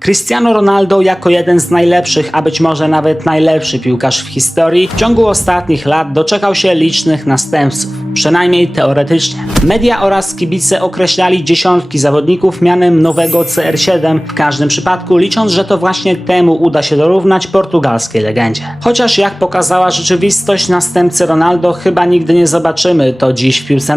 Cristiano Ronaldo jako jeden z najlepszych, a być może nawet najlepszy piłkarz w historii, w ciągu ostatnich lat doczekał się licznych następców, przynajmniej teoretycznie. Media oraz kibice określali dziesiątki zawodników mianem nowego CR7, w każdym przypadku licząc, że to właśnie temu uda się dorównać portugalskiej legendzie. Chociaż jak pokazała rzeczywistość, następcy Ronaldo chyba nigdy nie zobaczymy, to dziś w piłce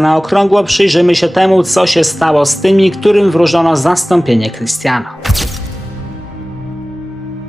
na okrągło przyjrzymy się temu, co się stało z tymi, którym wróżono zastąpienie Cristiano.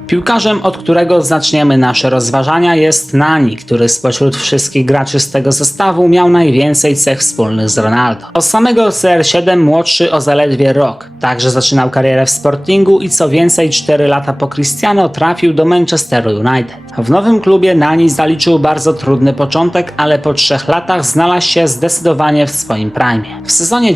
Piłkarzem, od którego zaczniemy nasze rozważania jest Nani, który spośród wszystkich graczy z tego zestawu miał najwięcej cech wspólnych z Ronaldo. Od samego CR7 młodszy o zaledwie rok, także zaczynał karierę w Sportingu i co więcej 4 lata po Cristiano trafił do Manchesteru United. W nowym klubie Nani zaliczył bardzo trudny początek, ale po 3 latach znalazł się zdecydowanie w swoim prime. W sezonie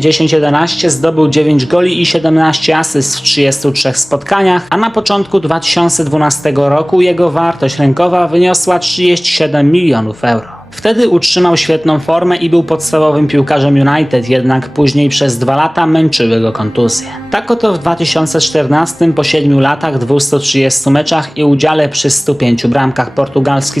10-11 zdobył 9 goli i 17 asyst w 33 spotkaniach, a na początku 2012 roku jego wartość rynkowa wyniosła 37 milionów euro. Wtedy utrzymał świetną formę i był podstawowym piłkarzem United, jednak później przez dwa lata męczyły go kontuzje. Tak oto w 2014 po 7 latach, 230 meczach i udziale przy 105 bramkach portugalski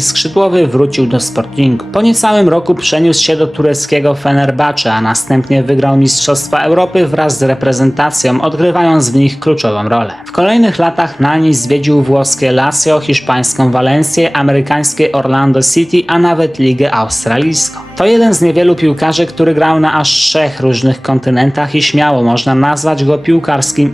skrzydłowy wrócił do Sportingu. Po niecałym roku przeniósł się do tureckiego Fenerbahce, a następnie wygrał Mistrzostwa Europy wraz z reprezentacją, odgrywając w nich kluczową rolę. W kolejnych latach Nani zwiedził włoskie Lazio, hiszpańską Walencję, amerykańskie Orlando City, a nawet Ligę Australijską. To jeden z niewielu piłkarzy, który grał na aż trzech różnych kontynentach i śmiało można nazwać go piłkarskim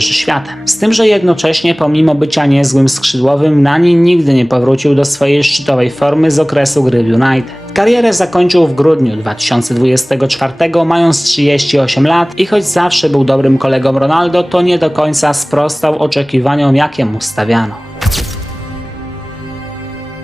światem. Z tym, że jednocześnie pomimo bycia niezłym skrzydłowym, Nani nigdy nie powrócił do swojej szczytowej formy z okresu gry w United. Karierę zakończył w grudniu 2024, mając 38 lat i choć zawsze był dobrym kolegą Ronaldo, to nie do końca sprostał oczekiwaniom, jakie mu stawiano.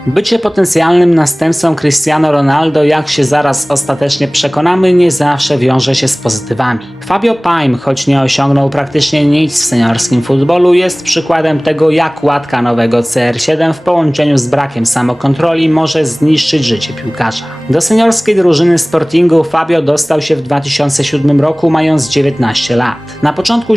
Bycie potencjalnym następcą Cristiano Ronaldo, jak się zaraz ostatecznie przekonamy, nie zawsze wiąże się z pozytywami. Fabio Paim, choć nie osiągnął praktycznie nic w seniorskim futbolu, jest przykładem tego, jak łatka nowego CR7 w połączeniu z brakiem samokontroli może zniszczyć życie piłkarza. Do seniorskiej drużyny Sportingu Fabio dostał się w 2007 roku, mając 19 lat. Na początku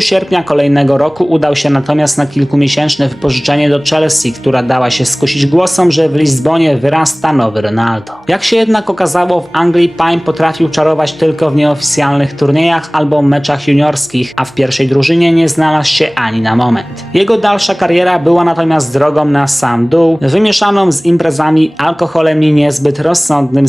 sierpnia kolejnego roku udał się natomiast na kilkumiesięczne wypożyczenie do Chelsea, która dała się skusić głosom, że w Lizbonie wyrasta nowy Ronaldo. Jak się jednak okazało, w Anglii Pine potrafił czarować tylko w nieoficjalnych turniejach albo meczach juniorskich, a w pierwszej drużynie nie znalazł się ani na moment. Jego dalsza kariera była natomiast drogą na sam dół, wymieszaną z imprezami, alkoholem i niezbyt rozsądnym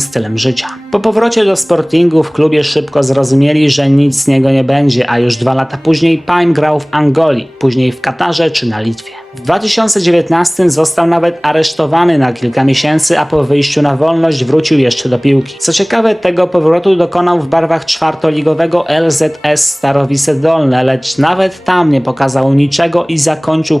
stylem życia. Po powrocie do Sportingu w klubie szybko zrozumieli, że nic z niego nie będzie, a już dwa lata później Pine grał w Angolii, później w Katarze czy na Litwie. W 2019 został nawet aresztowany na kilka miesięcy, a po wyjściu na wolność wrócił jeszcze do piłki. Co ciekawe, tego powrotu dokonał w barwach czwartoligowego LZS Starowice Dolne, lecz nawet tam nie pokazał niczego i zakończył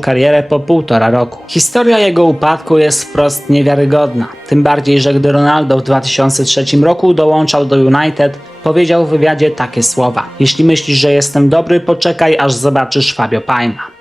karierę po półtora roku. Historia jego upadku jest wprost niewiarygodna, tym bardziej, że gdy Ronaldo w 2003 roku dołączał do United, powiedział w wywiadzie takie słowa: Jeśli myślisz, że jestem dobry, poczekaj aż zobaczysz Fabio Paima.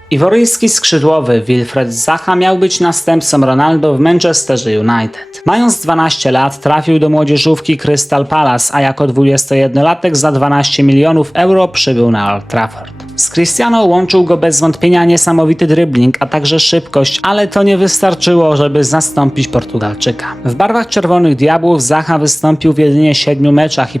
Iworyjski skrzydłowy Wilfred Zaha miał być następcą Ronaldo w Manchesterze United. Mając 12 lat trafił do młodzieżówki Crystal Palace, a jako 21-latek za 12 milionów euro przybył na Old Trafford. Z Cristiano łączył go bez wątpienia niesamowity dribbling, a także szybkość, ale to nie wystarczyło, żeby zastąpić Portugalczyka. W barwach Czerwonych Diabłów Zaha wystąpił w jedynie 7 meczach i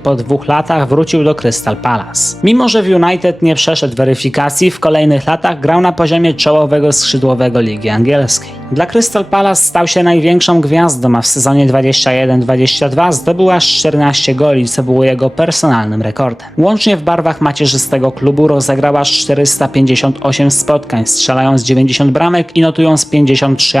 po dwóch latach wrócił do Crystal Palace. Mimo, że w United nie przeszedł weryfikacji, w kolejnych latach grał na poziomie czołowego skrzydłowego Ligi Angielskiej. Dla Crystal Palace stał się największą gwiazdą, a w sezonie 21-22 zdobył aż 14 goli, co było jego personalnym rekordem. Łącznie w barwach macierzystego klubu rozegrał aż 458 spotkań, strzelając 90 bramek i notując 53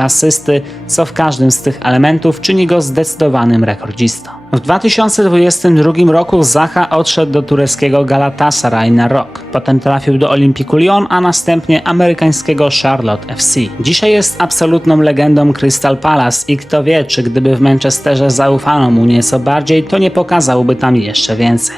asysty, co w każdym z tych elementów czyni go zdecydowanym rekordzistą. W 2022 roku Zaha odszedł do tureckiego Galatasaray na rok. Potem trafił do Olimpiku Lyon, a następnie amerykańskiego Charlotte FC. Dzisiaj jest absolutną legendą Crystal Palace i kto wie, czy gdyby w Manchesterze zaufano mu nieco bardziej, to nie pokazałby tam jeszcze więcej.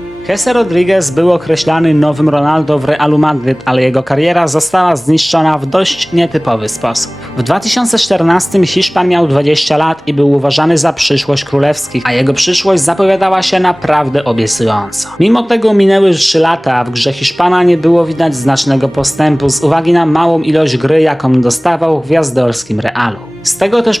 Jesse Rodriguez był określany nowym Ronaldo w Realu Madryt, ale jego kariera została zniszczona w dość nietypowy sposób. W 2014 Hiszpan miał 20 lat i był uważany za przyszłość królewskich, a jego przyszłość zapowiadała się naprawdę obiecująco. Mimo tego minęły 3 lata, a w grze Hiszpana nie było widać znacznego postępu z uwagi na małą ilość gry, jaką dostawał w gwiazdorskim Realu. Z tego też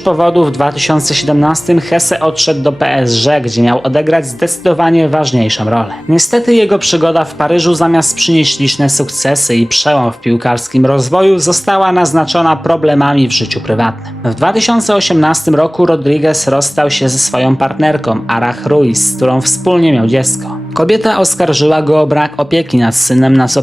powodu w 2017 Hesse odszedł do PSG, gdzie miał odegrać zdecydowanie ważniejszą rolę. Niestety jego przygoda w Paryżu zamiast przynieść liczne sukcesy i przełom w piłkarskim rozwoju została naznaczona problemami w życiu prywatnym. W 2018 roku Rodriguez rozstał się ze swoją partnerką Arach Ruiz, z którą wspólnie miał dziecko. Kobieta oskarżyła go o brak opieki nad synem, na co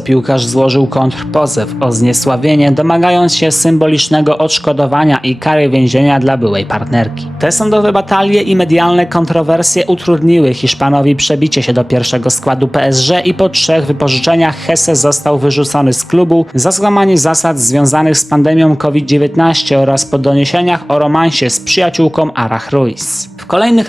piłkarz złożył kontrpozew o zniesławienie, domagając się symbolicznego odszkodowania i kary więzienia dla byłej partnerki. Te sądowe batalie i medialne kontrowersje utrudniły Hiszpanowi przebicie się do pierwszego składu PSG i po trzech wypożyczeniach Hesse został wyrzucony z klubu za złamanie zasad związanych z pandemią COVID-19 oraz po doniesieniach o romansie z przyjaciółką Arach Ruiz. W kolejnych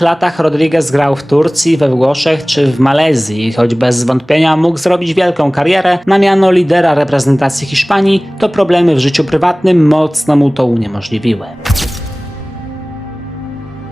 latach Rodriguez grał w Turcji, we Włoszech czy w Malezji i choć bez wątpienia mógł zrobić wielką karierę, na miano lidera reprezentacji Hiszpanii, to problemy w życiu prywatnym mocno mu to uniemożliwiły.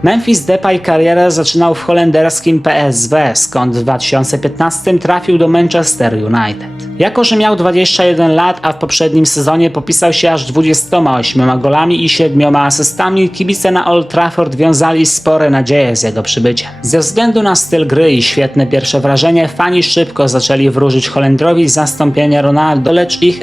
Memphis Depay karierę zaczynał w holenderskim PSW, skąd w 2015 trafił do Manchester United. Jako, że miał 21 lat, a w poprzednim sezonie popisał się aż 28 golami i 7 asystami, kibice na Old Trafford wiązali spore nadzieje z jego przybyciem. Ze względu na styl gry i świetne pierwsze wrażenie, fani szybko zaczęli wróżyć Holendrowi zastąpienie Ronaldo, lecz ich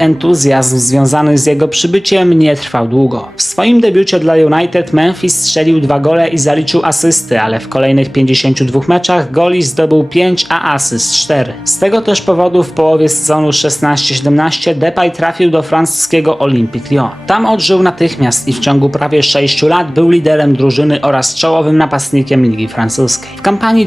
entuzjazm związany z jego przybyciem nie trwał długo. W swoim debiucie dla United Memphis strzelił dwa gole i zaliczył asysty, ale w kolejnych 52 meczach goli zdobył 5, a asyst 4. Z tego też powodu w połowie sezonu 16-17 Depay trafił do francuskiego Olympique Lyon. Tam odżył natychmiast i w ciągu prawie 6 lat był liderem drużyny oraz czołowym napastnikiem Ligi Francuskiej. W kampanii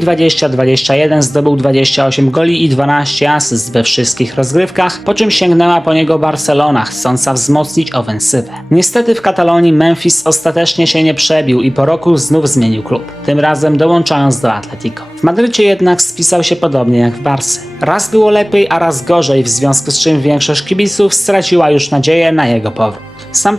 20-21 zdobył 28 goli i 12 asyst we wszystkich rozgrywkach, po czym sięgnęła po niego Barcelona, chcąca wzmocnić ofensywę. Niestety w Katalonii Memphis ostatecznie się nie przebił i po roku znów zmienił klub, tym razem dołączając do Atletico. W Madrycie jednak spisał się podobnie jak w Barsy. Raz było lepiej, a raz gorzej, w związku z czym większość kibiców straciła już nadzieję na jego powrót. Sam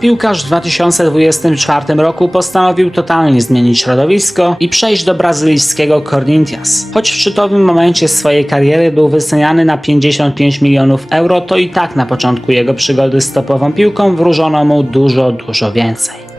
piłkarz w 2024 roku postanowił totalnie zmienić środowisko i przejść do brazylijskiego Corinthians. Choć w szczytowym momencie swojej kariery był wyceniany na 55 milionów euro, to i tak na początku jego przygody z topową piłką wróżono mu dużo, dużo więcej.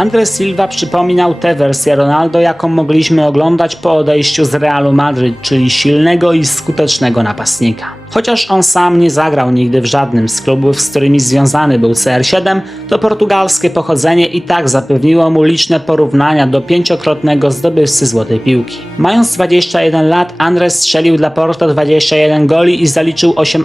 Andres Silva przypominał tę wersję Ronaldo, jaką mogliśmy oglądać po odejściu z Realu Madryt, czyli silnego i skutecznego napastnika. Chociaż on sam nie zagrał nigdy w żadnym z klubów, z którymi związany był CR7, to portugalskie pochodzenie i tak zapewniło mu liczne porównania do pięciokrotnego zdobywcy złotej piłki. Mając 21 lat, Andres strzelił dla Porto 21 goli i zaliczył 8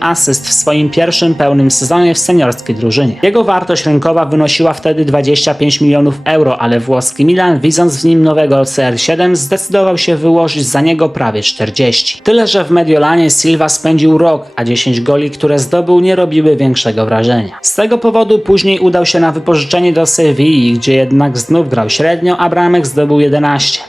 asyst w swoim pierwszym pełnym sezonie w seniorskiej drużynie. Jego wartość rynkowa wynosiła wtedy 25 milionów euro, ale włoski Milan, widząc w nim nowego CR7, zdecydował się wyłożyć za niego prawie 40. Tyle, że w Mediolanie Silva spędził rok, a 10 goli, które zdobył, nie robiły większego wrażenia. Z tego powodu później udał się na wypożyczenie do Sewilli, gdzie jednak znów grał średnio, a bramek zdobył 11.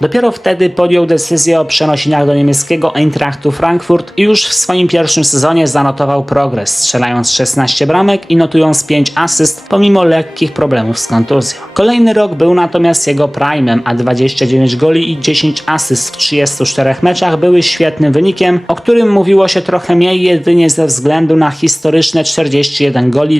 Dopiero wtedy podjął decyzję o przenosieniach do niemieckiego Eintrachtu Frankfurt i już w swoim pierwszym sezonie zanotował progres, strzelając 16 bramek i notując 5 asyst pomimo lekkich problemów z kontuzją. Kolejny rok był natomiast jego prime'em, a 29 goli i 10 asyst w 34 meczach były świetnym wynikiem, o którym mówiło się trochę mniej jedynie ze względu na historyczne 41 goli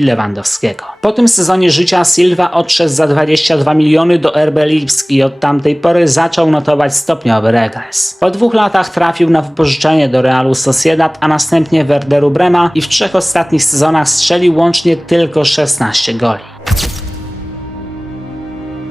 Lewandowskiego. Po tym sezonie życia Silva odszedł za 22 miliony do RB Lipsk i od tamtej pory zaczął notować stopniowy regres. Po dwóch latach trafił na wypożyczenie do Realu Sociedad, a następnie Werderu Brema i w trzech ostatnich sezonach strzelił łącznie tylko 16 goli.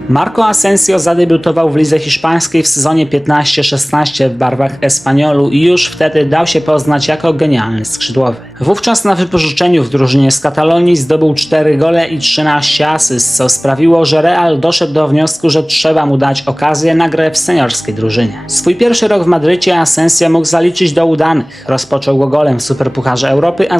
Marco Asensio zadebiutował w lidze hiszpańskiej w sezonie 15-16 w barwach Espaniolu i już wtedy dał się poznać jako genialny skrzydłowy. Wówczas na wypożyczeniu w drużynie z Katalonii zdobył 4 gole i 13 asyst, co sprawiło, że Real doszedł do wniosku, że trzeba mu dać okazję na grę w seniorskiej drużynie. Swój pierwszy rok w Madrycie Asensio mógł zaliczyć do udanych. Rozpoczął go golem w Superpucharze Europy, a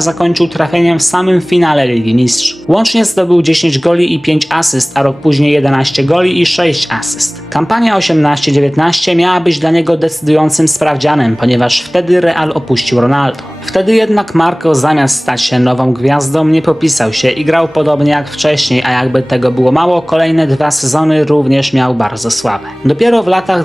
zakończył trafieniem w samym finale Ligi Mistrzów. Łącznie zdobył 10 goli i 5 asyst, a rok później 11 goli goli i 6 asyst. Kampania 18-19 miała być dla niego decydującym sprawdzianem, ponieważ wtedy Real opuścił Ronaldo. Wtedy jednak Marco zamiast stać się nową gwiazdą nie popisał się i grał podobnie jak wcześniej, a jakby tego było mało, kolejne dwa sezony również miał bardzo słabe. Dopiero w latach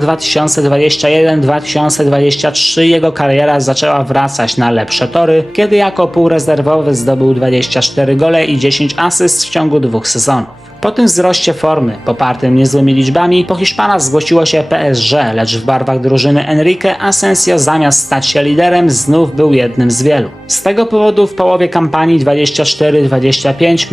2021-2023 jego kariera zaczęła wracać na lepsze tory, kiedy jako półrezerwowy zdobył 24 gole i 10 asyst w ciągu dwóch sezonów. Po tym wzroście formy, popartym niezłymi liczbami, po Hiszpana zgłosiło się PSG, lecz w barwach drużyny Enrique Asensio zamiast stać się liderem znów był jednym z wielu. Z tego powodu w połowie kampanii 24-25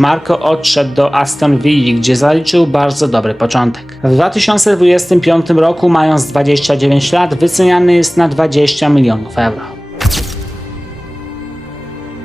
Marco odszedł do Aston Villa, gdzie zaliczył bardzo dobry początek. W 2025 roku, mając 29 lat, wyceniany jest na 20 milionów euro.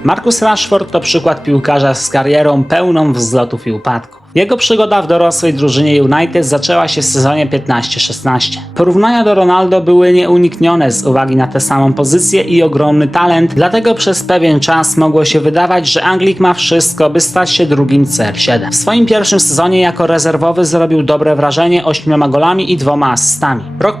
Marcus Rashford to przykład piłkarza z karierą pełną wzlotów i upadków. Jego przygoda w dorosłej drużynie United zaczęła się w sezonie 15-16. Porównania do Ronaldo były nieuniknione z uwagi na tę samą pozycję i ogromny talent, dlatego przez pewien czas mogło się wydawać, że Anglik ma wszystko, by stać się drugim CR7. W swoim pierwszym sezonie jako rezerwowy zrobił dobre wrażenie 8 golami i dwoma asystami. Rok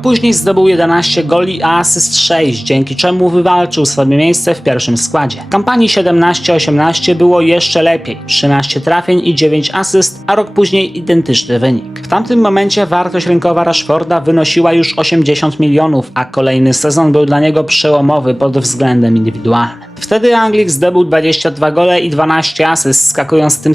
później zdobył 11 goli, a asyst 6, dzięki czemu wywalczył sobie miejsce w pierwszym składzie. W kampanii 17-18 było jeszcze lepiej, 13 trafień i 9 asyst, a rok później identyczny wynik. W tamtym momencie wartość rynkowa Rashforda wynosiła już 80 milionów, a kolejny sezon był dla niego przełomowy pod względem indywidualnym. Wtedy Anglik zdobył 22 gole i 12 asyst, skakując tym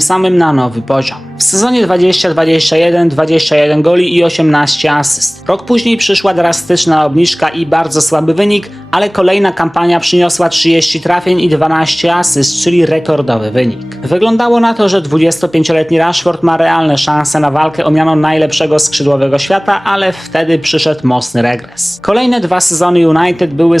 samym na nowy poziom. W sezonie 20-21 21 goli i 18 asyst. Rok później przyszła drastyczna obniżka i bardzo słaby wynik, ale kolejna kampania przyniosła 30 trafień i 12 asyst, czyli rekordowy wynik. Wyglądało na to, że 25-letni Rashford ma realne szanse na walkę o miano najlepszego skrzydłowego świata, ale wtedy przyszedł mocny regres. Kolejne dwa sezony United były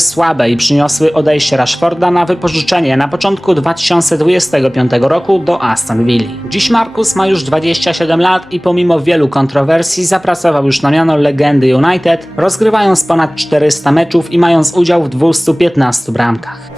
słabe i przyniosły odejście Rashforda na wypożyczenie na początku 2025 roku do Aston Villa. Dziś Marcus ma już 27 lat i pomimo wielu kontrowersji zapracował już na miano legendy United, rozgrywając ponad 400 meczów i mając udział w 215 bramkach.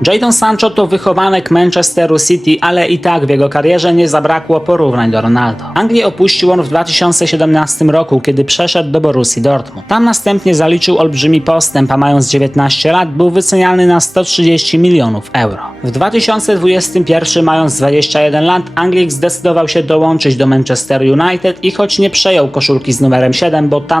Jadon Sancho to wychowanek Manchesteru City, ale i tak w jego karierze nie zabrakło porównań do Ronaldo. Anglię opuścił on w 2017 roku, kiedy przeszedł do Borussii Dortmund. Tam następnie zaliczył olbrzymi postęp, a mając 19 lat był wyceniany na 130 milionów euro. W 2021 mając 21 lat Anglik zdecydował się dołączyć do Manchester United i choć nie przejął koszulki z numerem 7, bo ta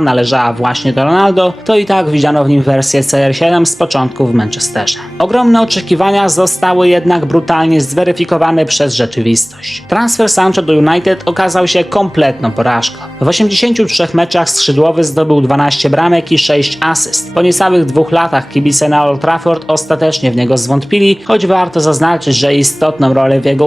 należała właśnie do Ronaldo, to i tak widziano w nim wersję CR7 z początku w Manchesterze. Ogromne oczekiwania oczekiwania zostały jednak brutalnie zweryfikowane przez rzeczywistość. Transfer Sancho do United okazał się kompletną porażką. W 83 meczach skrzydłowy zdobył 12 bramek i 6 asyst. Po niecałych dwóch latach kibice na Old Trafford ostatecznie w niego zwątpili, choć warto zaznaczyć, że istotną rolę w jego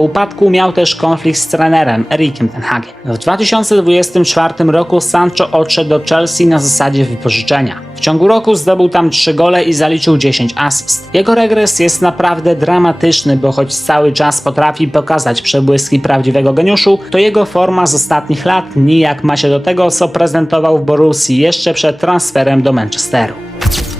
upadku miał też konflikt z trenerem Erikiem Ten. W 2024 roku Sancho odszedł do Chelsea na zasadzie wypożyczenia. W ciągu roku zdobył tam 3 gole i zaliczył 10 asyst. Jego regres jest naprawdę dramatyczny, bo choć cały czas potrafi pokazać przebłyski prawdziwego geniuszu, to jego forma z ostatnich lat nijak ma się do tego, co prezentował w Borussii jeszcze przed transferem do Manchesteru.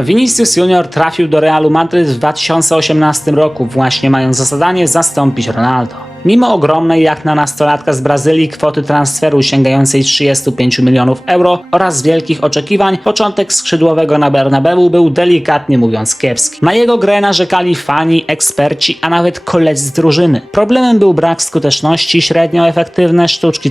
Vinicius Junior trafił do Realu Madryt w 2018 roku, właśnie mając za zadanie zastąpić Ronaldo. Mimo ogromnej jak na nastolatka z Brazylii kwoty transferu sięgającej 35 milionów euro oraz wielkich oczekiwań, początek skrzydłowego na Bernabeu był delikatnie mówiąc kiepski. Na jego grę narzekali fani, eksperci, a nawet koledzy z drużyny. Problemem był brak skuteczności, średnio efektywne sztuczki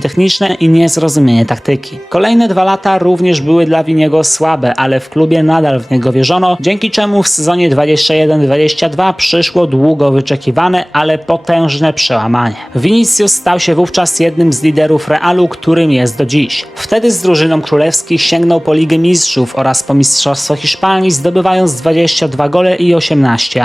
techniczne i niezrozumienie taktyki. Kolejne dwa lata również były dla Winiego słabe, ale w klubie nadal w niego wierzono, dzięki czemu w sezonie 21-22 przyszło długo wyczekiwane, ale potężne przełamanie. Vinicius stał się wówczas jednym z liderów Realu, którym jest do dziś. Wtedy z drużyną królewskich sięgnął po Ligę Mistrzów oraz po Mistrzostwo Hiszpanii, zdobywając 22 gole i 18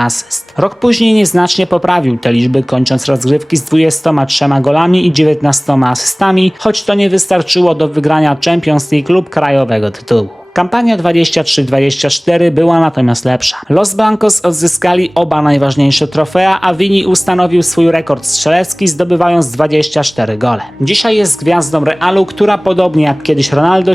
asyst. Rok później nieznacznie poprawił te liczby, kończąc rozgrywki z 23 golami i 19 asystami, choć to nie wystarczyło do wygrania Champions League lub krajowego tytułu. Kampania 23-24 była natomiast lepsza. Los Blancos odzyskali oba najważniejsze trofea, a Vini ustanowił swój rekord strzelecki zdobywając 24 gole. Dzisiaj jest gwiazdą Realu, która podobnie jak kiedyś Ronaldo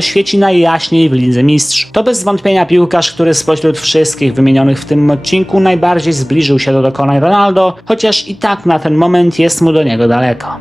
świeci najjaśniej w Lidze Mistrzów. To bez wątpienia piłkarz, który spośród wszystkich wymienionych w tym odcinku najbardziej zbliżył się do dokonań Ronaldo, chociaż i tak na ten moment jest mu do niego daleko.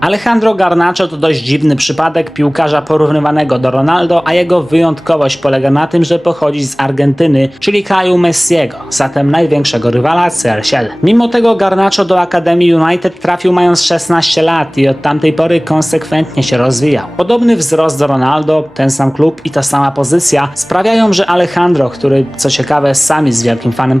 Alejandro Garnacho to dość dziwny przypadek piłkarza porównywanego do Ronaldo, a jego wyjątkowość polega na tym, że pochodzi z Argentyny, czyli kraju Messiego, zatem największego rywala CR7. Mimo tego Garnacho do Akademii United trafił mając 16 lat i od tamtej pory konsekwentnie się rozwijał. Podobny wzrost do Ronaldo, ten sam klub i ta sama pozycja sprawiają, że Alejandro, który co ciekawe sam jest wielkim fanem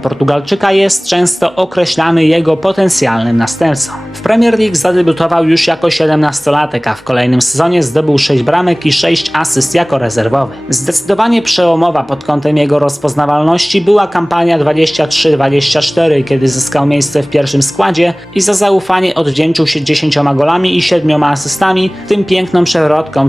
Portugalczyka, jest często określany jego potencjalnym następcą. W Premier League zadebiutował już jako 17-latek, a w kolejnym sezonie zdobył 6 bramek i 6 asyst jako rezerwowy. Zdecydowanie przełomowa pod kątem jego rozpoznawalności była kampania 23-24, kiedy zyskał miejsce w pierwszym składzie i za zaufanie odwdzięczył się 10 golami i 7 asystami, tym piękną przewrotką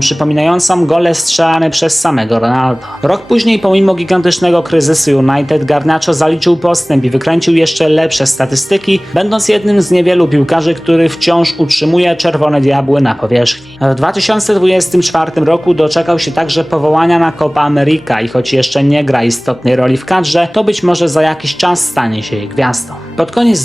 przypominającą gole strzelane przez samego Ronaldo. Rok później, pomimo gigantycznego kryzysu United, Garnacho zaliczył postęp i wykręcił jeszcze lepsze statystyki, będąc jednym z niewielu piłkarzy, który wciąż utrzymuje czerwone diabły na powierzchni. W 2024 roku doczekał się także powołania na Copa America i choć jeszcze nie gra istotnej roli w kadrze, to być może za jakiś czas stanie się jej gwiazdą. Pod koniec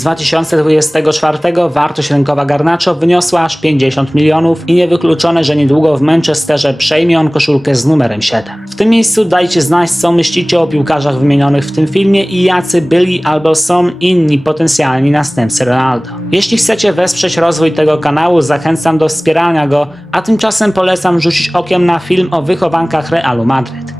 2024 wartość rynkowa Garnacho wyniosła aż 50 milionów i niewykluczone, że niedługo w Manchesterze przejmie on koszulkę z numerem 7. W tym miejscu dajcie znać, co myślicie o piłkarzach wymienionych w tym filmie i jacy byli albo są inni potencjalni następcy Ronaldo. Jeśli chcecie wesprzeć rozwój tego kanału, zachęcam do wspierania go, a tymczasem polecam rzucić okiem na film o wychowankach Realu Madryt.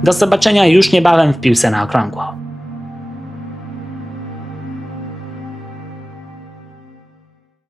Do zobaczenia już niebawem w piłce na okrągło.